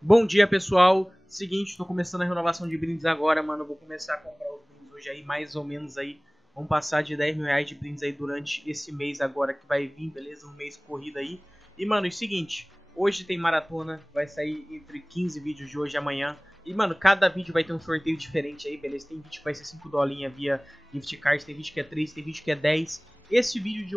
Bom dia, pessoal. Seguinte, estou começando a renovação de brindes agora, mano. Vou começar a comprar os brindes hoje aí, mais ou menos aí. Vamos passar de 10 mil reais de brindes aí durante esse mês agora que vai vir, beleza? Um mês corrido aí. E, mano, é o seguinte. Hoje tem maratona, vai sair entre 15 vídeos de hoje e amanhã. E, mano, cada vídeo vai ter um sorteio diferente aí, beleza? Tem vídeo que vai ser 5 dolinhas via gift cards, tem vídeo que é 3, tem vídeo que é 10. Esse vídeo de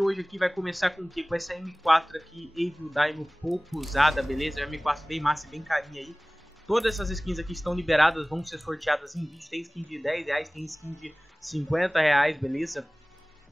hoje aqui vai começar com o que? Com essa M4 aqui, Evil Daimon pouco usada, beleza? É uma M4 bem massa, bem carinha aí. Todas essas skins aqui estão liberadas, vão ser sorteadas em vídeo. Tem skin de 10 reais, tem skin de 50 reais, beleza?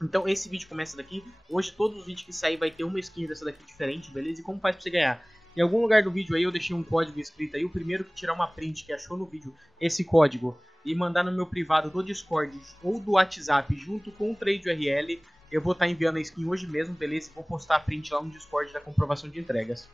Então esse vídeo começa daqui. Hoje todos os vídeos que sair vai ter uma skin dessa daqui diferente, beleza? E como faz pra você ganhar? Em algum lugar do vídeo aí eu deixei um código escrito aí. O primeiro que tirar uma print que achou no vídeo esse código e mandar no meu privado do Discord ou do WhatsApp junto com o Trade URL, eu vou estar tá enviando a skin hoje mesmo, beleza? Vou postar a print lá no Discord da comprovação de entregas.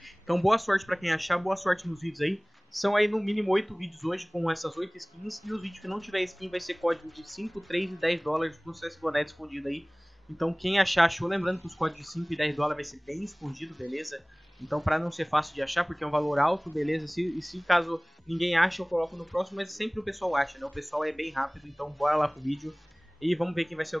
Então boa sorte para quem achar, boa sorte nos vídeos aí. São aí no mínimo 8 vídeos hoje com essas 8 skins. E os vídeos que não tiver skin vai ser código de 5, 3 e 10 dólares pro CSGO Net escondido aí. Então quem achar, achou. Lembrando que os códigos de 5 e 10 dólares vai ser bem escondido, beleza? Então, para não ser fácil de achar, porque é um valor alto, beleza? Se, e se caso ninguém acha, eu coloco no próximo, mas sempre o pessoal acha, né? O pessoal é bem rápido, então bora lá pro vídeo. E vamos ver quem vai ser o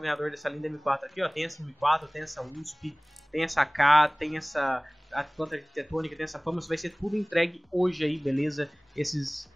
ganhador dessa linda M4 aqui, ó. Tem essa M4, tem essa USP, tem essa K, tem essa a planta arquitetônica, tem essa fama. Isso vai ser tudo entregue hoje aí, beleza? Esses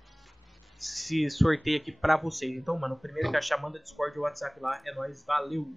esse sorteio aqui pra vocês. Então, mano, o primeiro que achar, manda Discord ou WhatsApp lá. É nóis, valeu!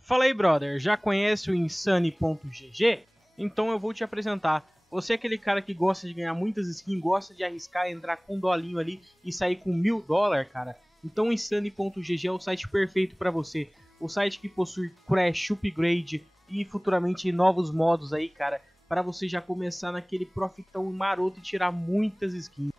Fala aí, brother. Já conhece o Insane.gg? Então eu vou te apresentar. Você é aquele cara que gosta de ganhar muitas skins, gosta de arriscar, entrar com um dolinho ali e sair com mil dólares, cara. Então Insane.gg é o site perfeito para você. O site que possui crash, upgrade e futuramente novos modos aí, cara, para você já começar naquele profitão maroto e tirar muitas skins.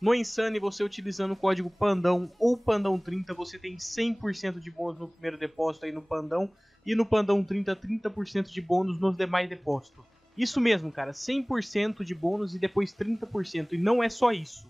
No Insane, você utilizando o código PANDÃO ou PANDÃO30, você tem 100% de bônus no primeiro depósito aí no Pandão e no Pandão 30, 30% de bônus nos demais depósitos. Isso mesmo, cara, 100% de bônus e depois 30%. E não é só isso.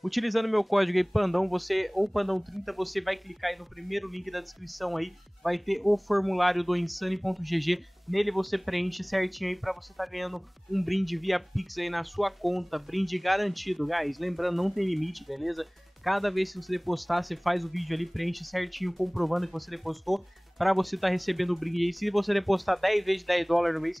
Utilizando meu código aí, Pandão, você ou Pandão30, você vai clicar aí no primeiro link da descrição aí, vai ter o formulário do insane.gg. Nele você preenche certinho aí para você estar tá ganhando um brinde via Pix aí na sua conta, brinde garantido, guys. Lembrando, não tem limite, beleza? Cada vez que você depositar, você faz o vídeo ali, preenche certinho, comprovando que você depositou, para você estar tá recebendo o brinde aí. Se você depositar 10 vezes 10 dólares no mês, você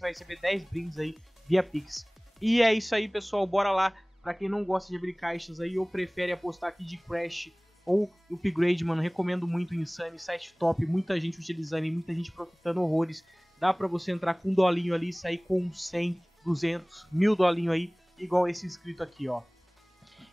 vai receber 10 brindes aí via Pix. E é isso aí, pessoal. Bora lá. Para quem não gosta de abrir caixas aí ou prefere apostar aqui de Crash ou Upgrade, mano, recomendo muito o Insane, site top, muita gente utilizando e muita gente profitando horrores. Dá para você entrar com um dolinho ali e sair com 100, 200, mil dolinho aí, igual esse inscrito aqui, ó.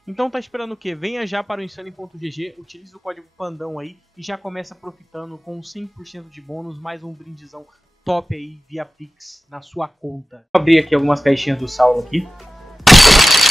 Então tá esperando o que? Venha já para o Insane.gg, utilize o código PANDÃO aí e já começa profitando com 100% de bônus, mais um brindizão top aí via Pix na sua conta. Vou abrir aqui algumas caixinhas do Saulo aqui.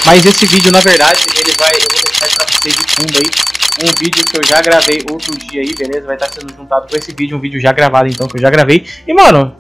Mas esse vídeo, na verdade, ele vai, eu vou deixar pra vocês de fundo aí, um vídeo que eu já gravei outro dia aí, beleza? Vai estar sendo juntado com esse vídeo, um vídeo já gravado então, que eu já gravei. E, mano,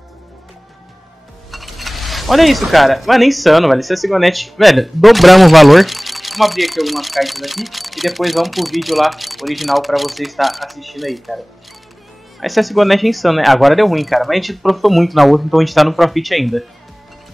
olha isso, cara. Mano, é insano, velho. Esse é Cigonete, velho, dobramos o valor. Vamos abrir aqui algumas caixas aqui e depois vamos pro vídeo lá original pra você estar assistindo aí, cara. Esse CSGO.net é insano, né? Agora deu ruim, cara. Mas a gente profitou muito na outra, então a gente tá no profit ainda.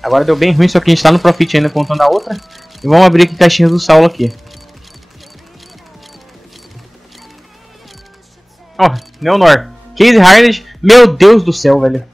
Agora deu bem ruim, só que a gente tá no profit ainda contando a outra. E vamos abrir aqui caixinhas do Saulo aqui. Ó, oh, Neonor. Case Harned. Meu Deus do céu, velho.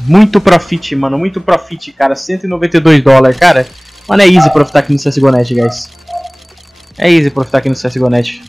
Muito profit, mano. Muito profit, cara. 192 dólares, cara. Mano, é easy profitar aqui no CSGO.net, guys. É easy profitar aqui no CSGO.net.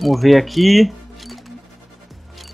Vamos ver aqui.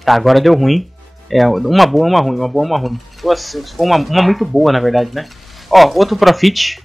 Tá, agora deu ruim. É, uma boa, uma ruim, uma boa, uma ruim. Nossa, for uma, uma muito boa, na verdade, né? Ó, outro profit.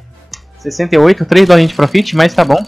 68, 3 dólares de profit, mas tá bom.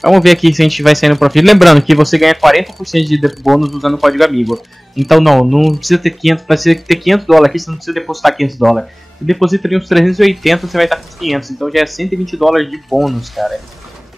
Vamos ver aqui se a gente vai sair no profit. Lembrando que você ganha 40% de bônus usando o código amigo. Então não, não precisa ter 500, precisa ter 500 dólares aqui, você não precisa depositar 500 dólares. Você deposita ali uns 380, você vai estar com 500. Então já é 120 dólares de bônus, cara.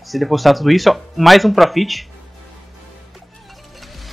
Se depositar tudo isso, ó, mais um profit.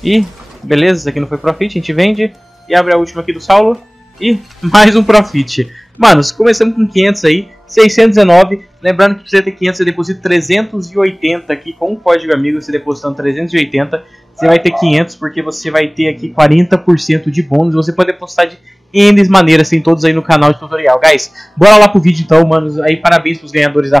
E, beleza, isso aqui não foi profit, a gente vende. E abre a última aqui do Saulo. E mais um profit. Mano, começamos com 500 aí, 619. Lembrando que precisa ter 500, você deposita 380 aqui com o código amigo, você depositando 380, você vai ter 500 porque você vai ter aqui 40% de bônus. Você pode depositar de N maneiras, tem todos aí no canal de tutorial. Guys, bora lá pro vídeo então, mano. Aí parabéns pros ganhadores da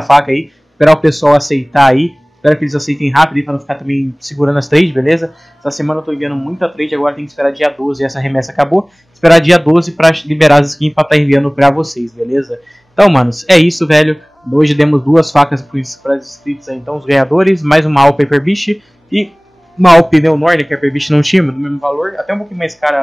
faca aí. Esperar o pessoal aceitar aí. Espero que eles aceitem rápido pra não ficar também segurando as trades, beleza? Essa semana eu tô enviando muita trade, agora tem que esperar dia 12 e essa remessa acabou. Esperar dia 12 pra liberar as skins pra estar tá enviando pra vocês, beleza? Então, manos, é isso, velho. Hoje demos duas facas para os inscritos aí, então, os ganhadores. Mais uma All Paper Beast e uma All Pneu Norne, que a Paper Beast não tinha, do mesmo valor. Até um pouquinho mais cara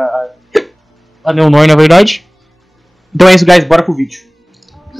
a, a Neonor, na verdade. Então é isso, guys. Bora pro vídeo.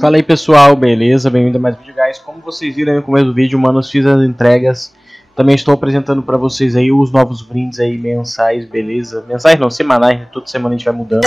Fala aí pessoal, beleza? Bem-vindo a mais um vídeo, guys. Como vocês viram no começo do vídeo, mano, fiz as entregas. Também estou apresentando para vocês aí os novos brindes aí mensais, beleza? Mensais não, semanais, né? toda semana a gente vai mudando.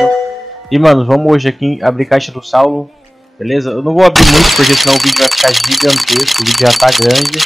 E, mano, vamos hoje aqui abrir caixa do Saulo, beleza? Eu não vou abrir muito porque senão o vídeo vai ficar gigantesco, o vídeo já tá grande.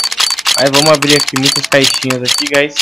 Mas vamos abrir aqui muitas caixinhas aqui, guys.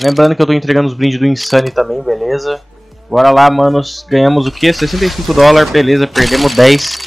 Lembrando que eu tô entregando os brindes do Insane também, beleza? Bora lá, manos. Ganhamos o que? 65 dólares, beleza. Perdemos 10.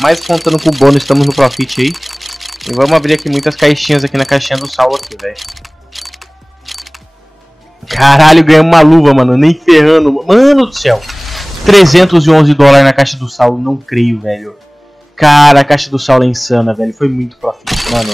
Mas contando com o bônus, estamos no profit aí. E vamos abrir aqui muitas caixinhas aqui na caixinha do Saulo aqui, velho. Caralho, ganhamos uma luva, mano. Nem ferrando. Mano do céu. 311 dólares na caixa do Saulo. Não creio, velho. Cara, a caixa do Saulo é insana, velho. Foi muito profit, mano.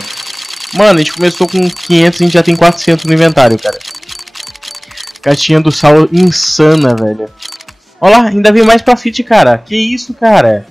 Mano, a gente começou com 500 e a gente já tem 400 no inventário, cara. Caixinha do sal insana, velho. Olha lá, ainda veio mais profit, cara. Que isso, cara?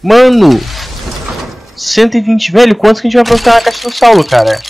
Mano. 120, velho. Quantos que a gente vai aproveitar na caixa do Saulo, cara?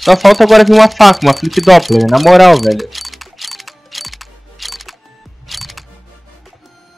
Só falta agora vir uma faca, uma flip doppler. Na moral, velho.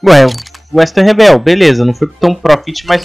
Ué, Western Rebel, beleza. Não foi tão profit, mas...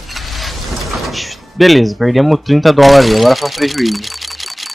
Beleza, perdemos 30 dólares. Agora foi um prejuízo.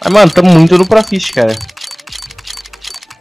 Mas, mano, estamos muito no profit, cara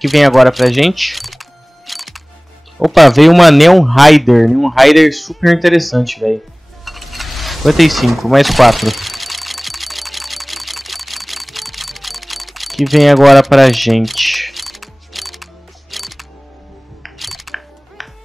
que vem agora pra gente? Opa, veio uma Neon Rider. Neon Rider super interessante, velho. 55, mais 4. Que vem agora pra gente?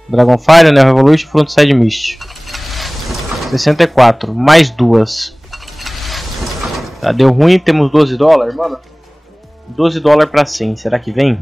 Dragonfire, né? Revolution, Frontside Mist. 64, mais duas. Tá, deu ruim, temos 12 dólares, mano. 12 dólares pra 100, será que vem?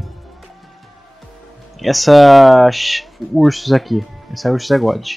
Essas ursos aqui. Essa urso é God.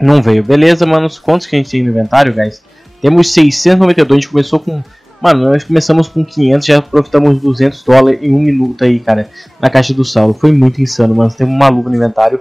Não veio. Beleza, mano. Quantos que a gente tem no inventário, guys? Temos 692. A gente começou com... Mano, nós começamos com 500. Já aproveitamos 200 dólares em um minuto aí, cara. Na caixa do Saulo. Foi muito insano, mano. Temos uma luva no inventário.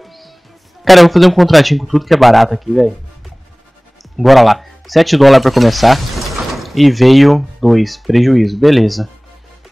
Cara, eu vou fazer um contratinho com tudo que é barato aqui, velho. Bora lá. 7 dólares para começar. E veio 2, prejuízo, beleza.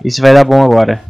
Isso vai dar bom agora.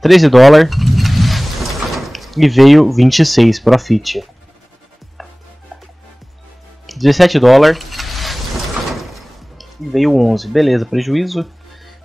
13 dólares. E veio 26, profit. 17 dólares. E veio 11, beleza, prejuízo.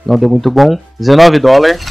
Não deu muito bom. 19 dólares.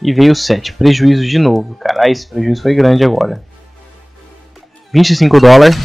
E veio 7, prejuízo de novo. Caralho, esse prejuízo foi grande agora. 25 dólares.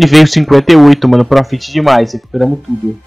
E veio 58, mano. Profit demais. Recuperamos tudo.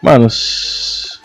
Manos.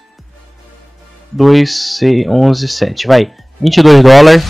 2, 6, 11, 7. Vai. 22 dólares.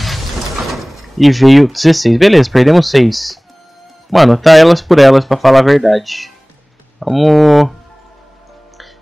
E veio 16. Beleza, perdemos 6. Mano, tá elas por elas, pra falar a verdade. Vamos...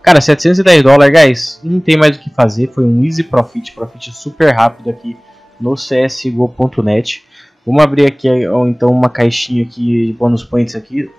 Cara, 710 dólares, guys. Não tem mais o que fazer. Foi um easy profit. Profit super rápido aqui no csgo.net. Vamos abrir aqui ou então uma caixinha aqui de bônus points aqui.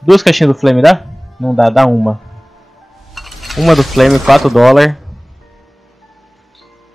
Duas caixinhas do Flame dá? Não dá, dá uma. Uma do Flame, 4 dólares.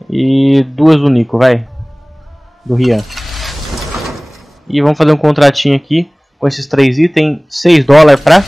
E duas do Nico, vai. Do Rian. E vamos fazer um contratinho aqui com esses três itens. 6 dólares pra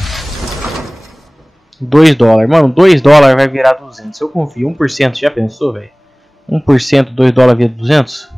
2 dólares. Mano, 2 dólares vai virar 200. Eu confio. 1% já pensou, velho? 1%, 2 dólares vira 200?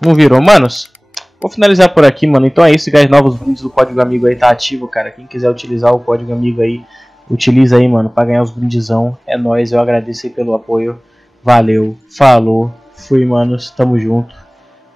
Não virou, manos? Vou finalizar por aqui, mano. Então é isso, guys. Novos brindes do código amigo aí tá ativo, cara. Quem quiser utilizar o código amigo aí, utiliza aí, mano, pra ganhar os brindezão. É nóis, eu agradeço aí pelo apoio. Valeu, falou, fui, manos. Tamo junto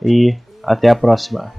e até a próxima.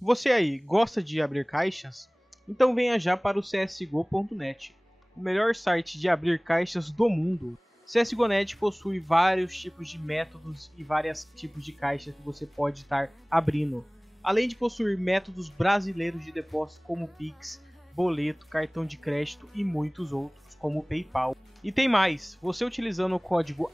Você aí, gosta de abrir caixas? Então venha já para o csgo.net, o melhor site de abrir caixas do mundo. CSGO.net possui vários tipos de métodos e vários tipos de caixas que você pode estar abrindo. Além de possuir métodos brasileiros de depósito como Pix, boleto, cartão de crédito e muitos outros, como PayPal. E tem mais, você utilizando o código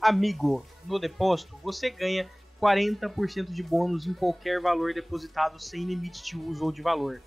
AMIGO no depósito, você ganha 40% de bônus em qualquer valor depositado sem limite de uso ou de valor.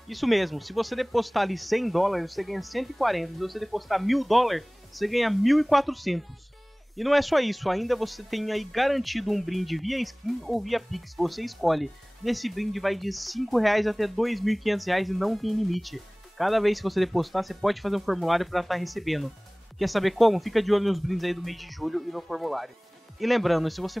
Isso mesmo, se você depositar ali 100 dólares, você ganha 140. Se você depositar 1000 dólares, você ganha 1400. E não é só isso, ainda você tem aí garantido um brinde via skin ou via Pix, você escolhe. Nesse brinde vai de 5 reais até 2.500 reais e não tem limite. Cada vez que você depositar, você pode fazer um formulário para estar tá recebendo. Quer saber como? Fica de olho nos brindes aí do mês de julho e no formulário. E lembrando, se você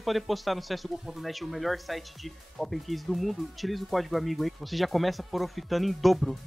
for depositar no CSGO.net, o melhor site de Open Case do mundo, utilize o código amigo aí que você já começa profitando em dobro.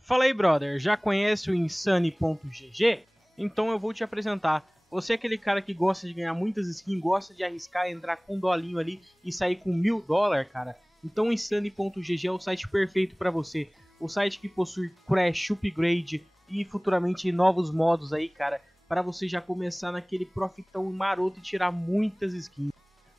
Fala aí, brother, já conhece o Insane.gg? Então eu vou te apresentar. Você é aquele cara que gosta de ganhar muitas skins, gosta de arriscar, entrar com um dolinho ali e sair com mil dólares, cara? Então Insane.gg é o site perfeito para você. O site que possui crash, upgrade e futuramente novos modos aí, cara, para você já começar naquele profitão maroto e tirar muitas skins.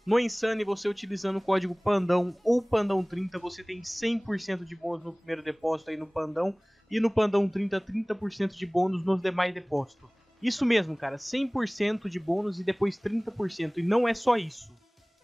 No Insane, você utilizando o código PANDÃO ou PANDÃO30, você tem 100% de bônus no primeiro depósito aí no Pandão. E no Pandão 30, 30% de bônus nos demais depósitos. Isso mesmo, cara, 100% de bônus e depois 30%. E não é só isso.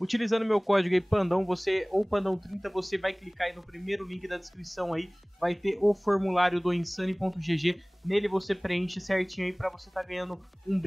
Utilizando meu código aí Pandão, você ou Pandão 30, você vai clicar aí no primeiro link da descrição aí, vai ter o formulário do insane.gg. Nele você preenche certinho aí para você estar tá ganhando um